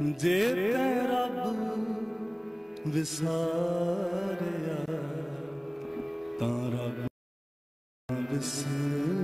ਜੇ ਤੈ ਰੱਬ ਵਿਸਾਰਿਆ ਤਾਂ ਰੱਬ ਵਿਸਾਰਿਆ।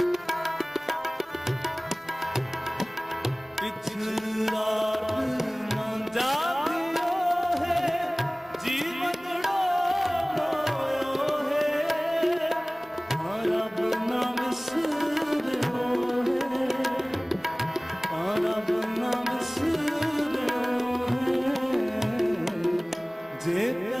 Yeah.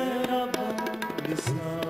love.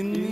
إني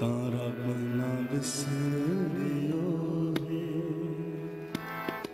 ਤਾਂ ਰੱਬ ਨਾ ਵਿਸਰਿਓ ਰੇ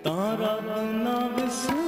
ਤਾਂ ਰੱਬ ਨਾ ਵਿਸਰਿਓ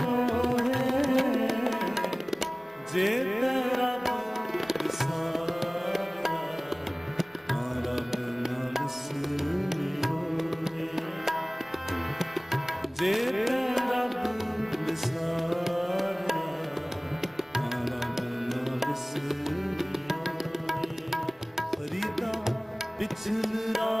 bitter that I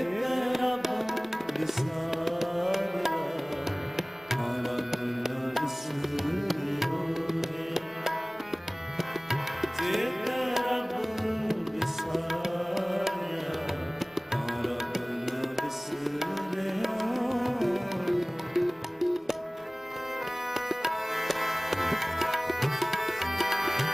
ਤੇ ਰੱਬ ਨਿਸਾਨ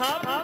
好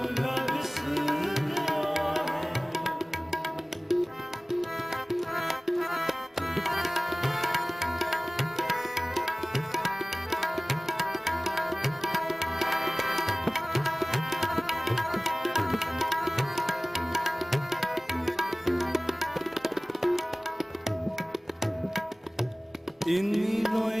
in noi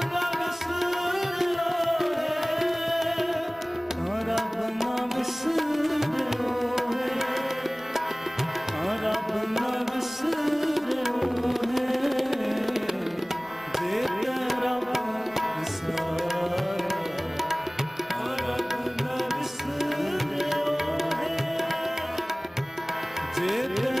Eita.